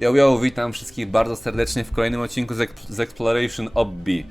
Yo, yo, witam wszystkich bardzo serdecznie w kolejnym odcinku z, z Exploration Obby.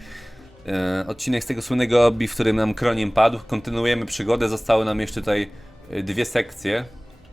E, odcinek z tego słynnego Obby, w którym nam kroniem padł. Kontynuujemy przygodę, zostały nam jeszcze tutaj e, dwie sekcje.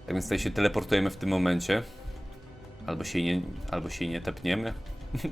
Tak więc tutaj się teleportujemy w tym momencie. Albo się nie, albo się nie tepniemy.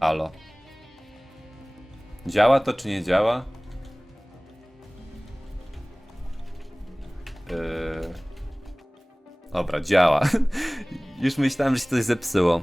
Halo. Działa to czy nie działa? Yy... Dobra, działa. Już myślałem, że się coś zepsuło.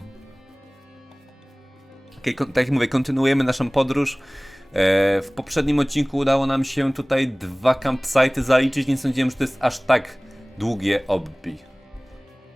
Okay, tak jak mówię, kontynuujemy naszą podróż. E, w poprzednim odcinku udało nam się tutaj dwa campsite'y zaliczyć. Nie sądziłem, że to jest aż tak długie obbi.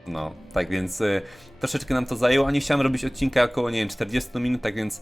No, tak więc e, troszeczkę nam to zajęło, a nie chciałem robić odcinka około, nie wiem, 40 minut, tak więc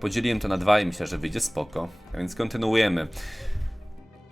podzieliłem to na dwa i myślę, że wyjdzie spoko. Tak więc kontynuujemy.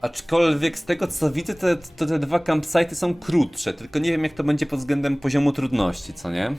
Aczkolwiek z tego co widzę, te, te, te dwa campsite'y są krótsze, tylko nie wiem jak to będzie pod względem poziomu trudności, co nie?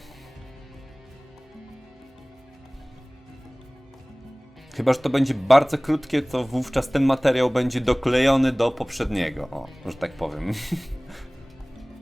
Chyba, że to będzie bardzo krótkie, to wówczas ten materiał będzie doklejony do poprzedniego. O, że tak powiem.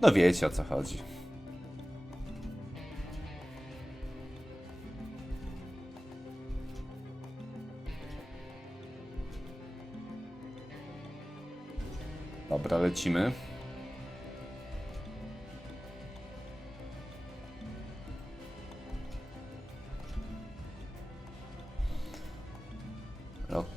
No wiecie o co chodzi. Dobra, lecimy.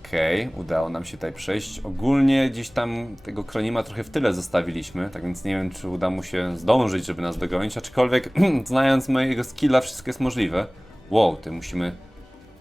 Okej, udało nam się tutaj przejść. Ogólnie gdzieś tam tego kronima trochę w tyle zostawiliśmy, tak więc nie wiem, czy uda mu się zdążyć, żeby nas dogonić, aczkolwiek znając mojego skilla, wszystko jest możliwe. Wow, ty musimy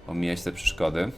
omijać te przeszkody.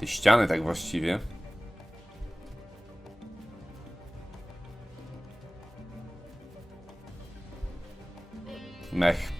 Te ściany tak właściwie. Mech.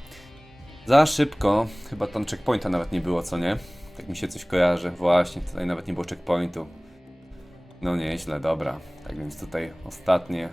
Za szybko. Chyba tam checkpointa nawet nie było, co nie? Tak mi się coś kojarzy. Właśnie, tutaj nawet nie było checkpointu. No nieźle, dobra. Tak więc tutaj ostatnie...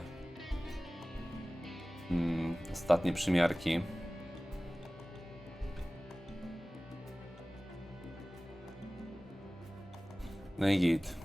Mm, ostatnie przymiarki. No i git.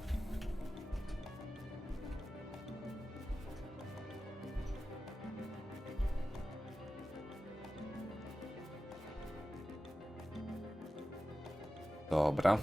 Dobra.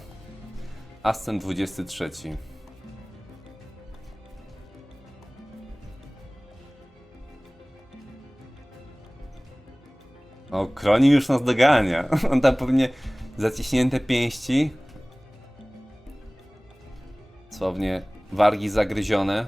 Ascent 23. O, Kronin już nas dogania. On tam pewnie zaciśnięte pięści. Słownie wargi zagryzione.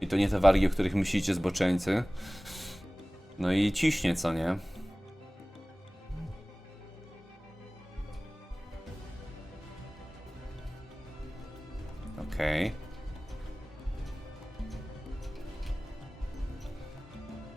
I to nie te wargi, o których myślicie zboczeńcy. No i ciśnie, co nie? Okej.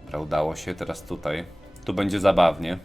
Dobra, udało się. Teraz tutaj. Tu będzie zabawnie.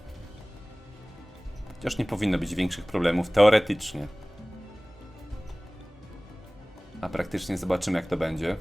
Chociaż nie powinno być większych problemów, teoretycznie. A praktycznie zobaczymy, jak to będzie.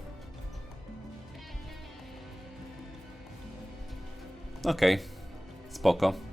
Okej. Spoko.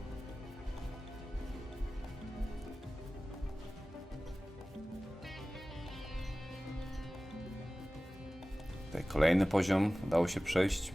Kolejny poziom udało się przejść.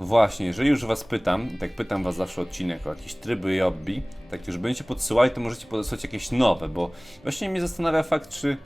Właśnie, jeżeli już was pytam, tak pytam was zawsze odcinek o jakieś tryby i obbi, tak już będziecie podsyłali, to możecie podesłać jakieś nowe, bo właśnie mnie zastanawia fakt, czy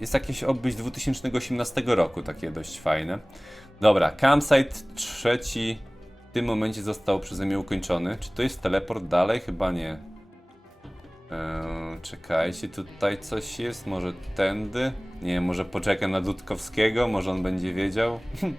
jest jakieś obby z 2018 roku, takie dość fajne. Dobra, campsite trzeci w tym momencie został przeze mnie ukończony. Czy to jest teleport dalej? Chyba nie. Eee, czekajcie, tutaj coś jest, może tędy? Nie, może poczekam na Dudkowskiego, może on będzie wiedział.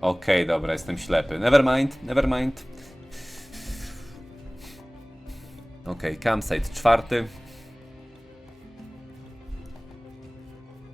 Okej, dobra, jestem ślepy. Nevermind, nevermind. Okej, campsite czwarty.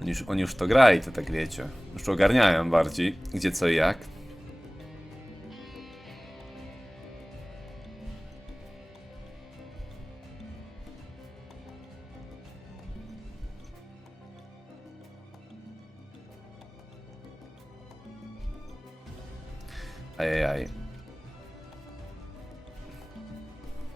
Oni już, oni już to grali, to tak wiecie. Już ogarniają bardziej, gdzie co i jak.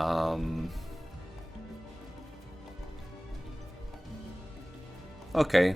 Um, Okej.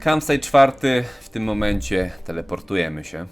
Campsite czwarty, w tym momencie teleportujemy się.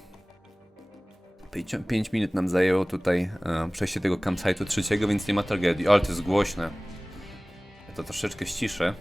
5 minut nam zajęło tutaj e, przejście tego campsite'u trzeciego, więc nie ma tragedii. O, ale to jest głośne. Ja to troszeczkę ściszę.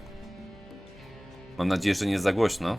Mam nadzieję, że nie jest za głośno.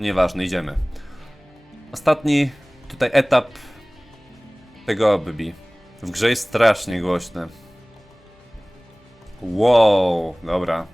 Nieważne, idziemy. Ostatni tutaj etap tego obbi. W grze jest strasznie głośne. Wow, dobra.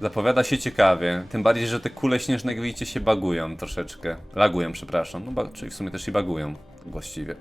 Zapowiada się ciekawie. Tym bardziej, że te kule śnieżne, jak widzicie, się bagują troszeczkę. Lagują, przepraszam. No, czyli w sumie też i bagują właściwie.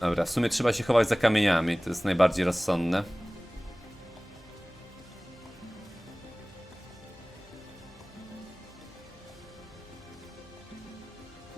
Dobra, w sumie trzeba się chować za kamieniami. To jest najbardziej rozsądne.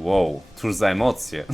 Wow, cóż za emocje.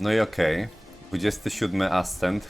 No i okej. 27 ascent.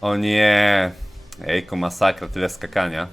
O nie! Ejku, masakra, tyle skakania.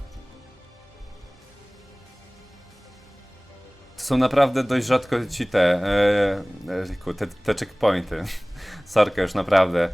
To są naprawdę dość rzadko ci te, e, ejku, te, te checkpointy. Sorka, już naprawdę.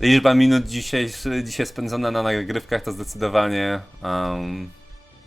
Liczba minut dzisiaj, dzisiaj spędzona na nagrywkach to zdecydowanie, um,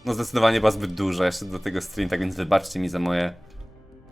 no zdecydowanie była zbyt duża jeszcze do tego stream, tak więc wybaczcie mi za moje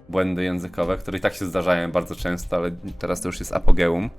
błędy językowe, które i tak się zdarzają bardzo często, ale teraz to już jest apogeum.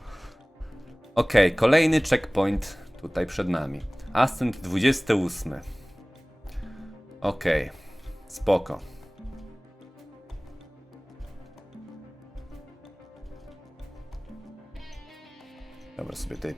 Okej, kolejny checkpoint tutaj przed nami. Ascent 28. Okej, spoko. Dobra, sobie tutaj,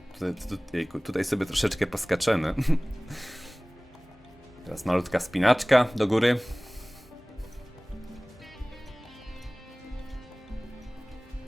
tutaj, tutaj, sobie troszeczkę poskaczemy. Teraz malutka spinaczka do góry.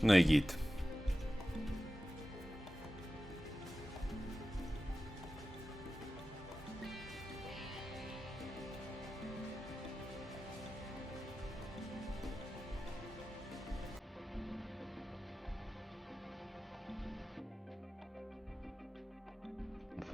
No i git.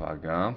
Uwaga.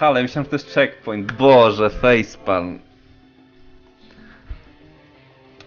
Ale myślałem, że to jest checkpoint. Boże, facepalm.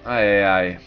Ajajaj.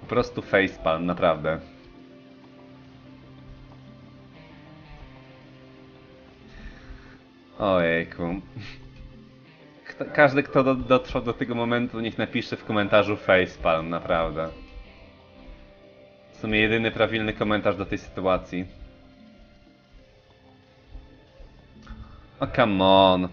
Po prostu facepalm, naprawdę. Ojejku. Każdy, kto do, dotrwał do tego momentu, niech napisze w komentarzu facepalm, naprawdę. W sumie jedyny prawilny komentarz do tej sytuacji. O, come on.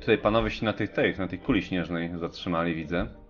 Tutaj panowie się na tych, tych, na tej kuli śnieżnej zatrzymali, widzę.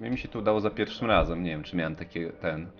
Mi się to udało za pierwszym razem. Nie wiem, czy miałem takie, ten...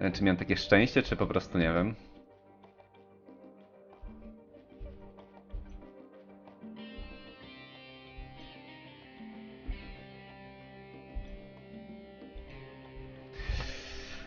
e, czy miałem takie szczęście, czy po prostu nie wiem.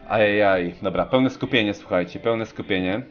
Ajajaj, dobra, pełne skupienie, słuchajcie, pełne skupienie.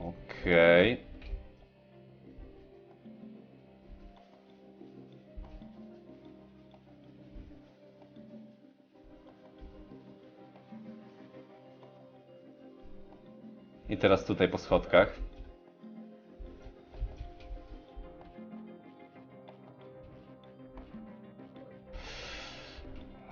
Okej. I teraz tutaj po schodkach.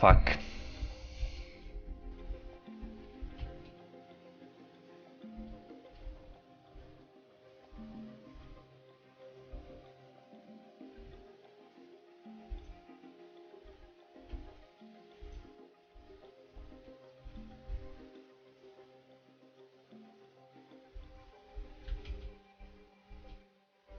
Fuck.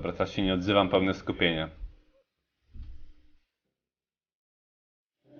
Dobra, teraz się nie odzywam, pełne skupienie.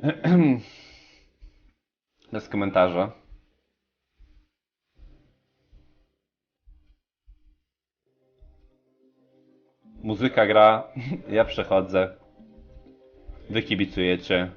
Bez komentarza. Muzyka gra, ja przechodzę. Wy kibicujecie.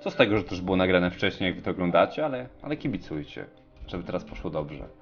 Co z tego, że to już było nagrane wcześniej, jak wy to oglądacie, ale, ale kibicujcie, żeby teraz poszło dobrze.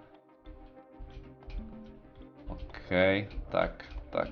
Okej, tak, tak.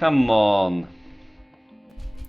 Come on.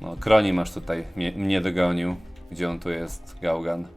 No, Kroni masz tutaj, mnie, mnie dogonił. Gdzie on tu jest, Gaugan?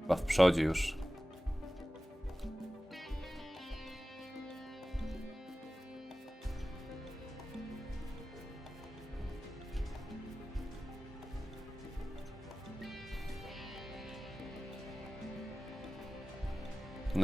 Chyba w przodzie już.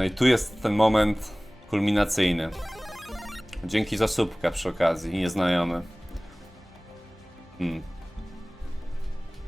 No i tu jest ten moment kulminacyjny. Dzięki za słupka przy okazji, nieznajomy. Hmm.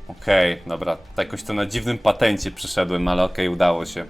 Okej, dobra. Tak jakoś to na dziwnym patencie przyszedłem, ale okej, udało się.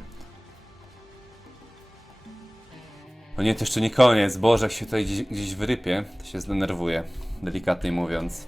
O nie, to jeszcze nie koniec. Boże, jak się tutaj gdzieś, gdzieś wyrypie, to się zdenerwuję. Delikatnie mówiąc.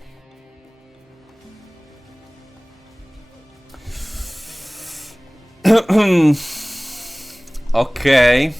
Okej.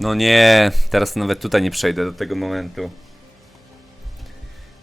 No nie, teraz nawet tutaj nie przejdę do tego momentu.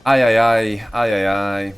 Ajajaj, ajajaj.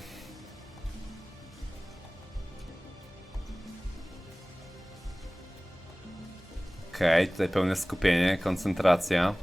Okej, tutaj pełne skupienie, koncentracja.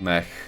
Mech.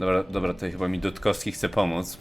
Dobra, dobra, tutaj chyba mi Dudkowski chce pomóc.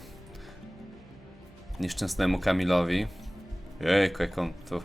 Nieszczęsnemu Kamilowi. Jejku, jak on tu...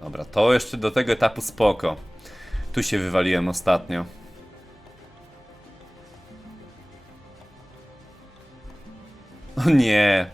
Dobra, to jeszcze do tego etapu spoko. Tu się wywaliłem ostatnio. O nie.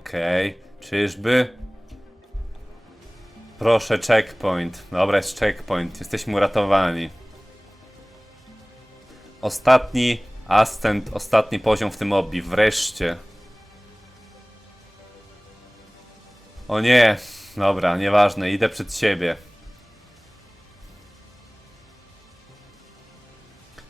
Okej, czyżby? Proszę, checkpoint. Dobra, jest checkpoint. Jesteśmy uratowani. Ostatni ascent, ostatni poziom w tym obbi. Wreszcie. O nie. Dobra, nieważne. Idę przed siebie.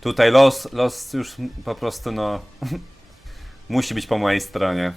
Tutaj los, los już po prostu no... musi być po mojej stronie.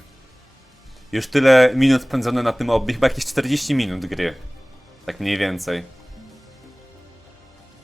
Już tyle minut spędzone na tym obbi, chyba jakieś 40 minut gry. Tak mniej więcej.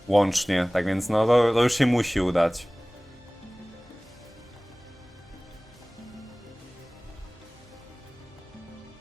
Łącznie, tak więc no to, to już się musi udać.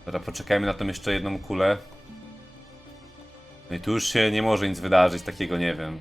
Dobra, poczekajmy na tą jeszcze jedną kulę. No i tu już się nie może nic wydarzyć takiego, nie wiem,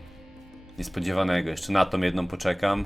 niespodziewanego. Jeszcze na tą jedną poczekam.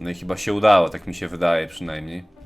No i chyba się udało, tak mi się wydaje przynajmniej.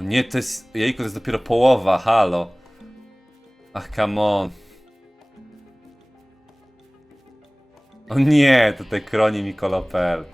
O nie, to jest... Jejku, to jest dopiero połowa, halo. Ach, come on. O nie, tutaj kroni mi kolopel.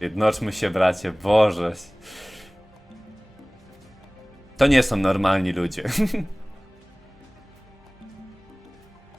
Jednoczmy się, bracie, Boże. To nie są normalni ludzie.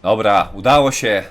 Dobra, udało się.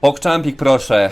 Pokczampik proszę.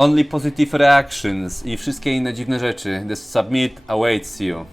Only positive reactions i wszystkie inne dziwne rzeczy. The submit awaits you.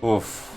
Uff.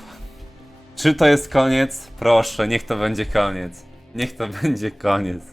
Czy to jest koniec? Proszę, niech to będzie koniec. Niech to będzie koniec.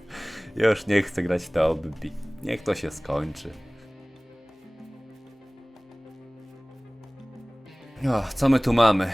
Już nie chcę grać to obbi. Niech to się skończy. O, co my tu mamy?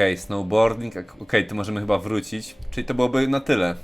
Okej, snowboarding. ak- Okej, to możemy chyba wrócić. Czyli to byłoby na tyle.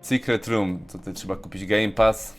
Secret Room. Tutaj trzeba kupić Game Pass.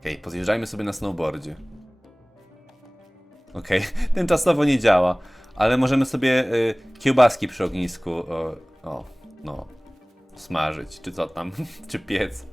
Okej, pozjeżdżajmy sobie na snowboardzie. Okej, tymczasowo nie działa. ale możemy sobie y, kiełbaski przy ognisku, o, o, no, smażyć, czy co tam, czy piec.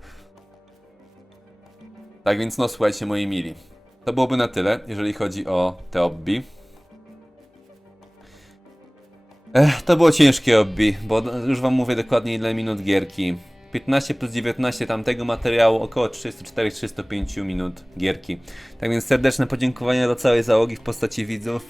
Tak więc no, słuchajcie moi mili. To byłoby na tyle, jeżeli chodzi o te obbi. Ech, to było ciężkie obbi, bo już wam mówię dokładnie ile minut gierki. 15 plus 19 tamtego materiału, około 34-305 minut gierki. Tak więc serdeczne podziękowania dla całej załogi w postaci widzów.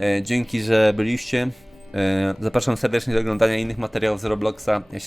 E, dzięki, że byliście. E, zapraszam serdecznie do oglądania innych materiałów z Robloxa. Ja się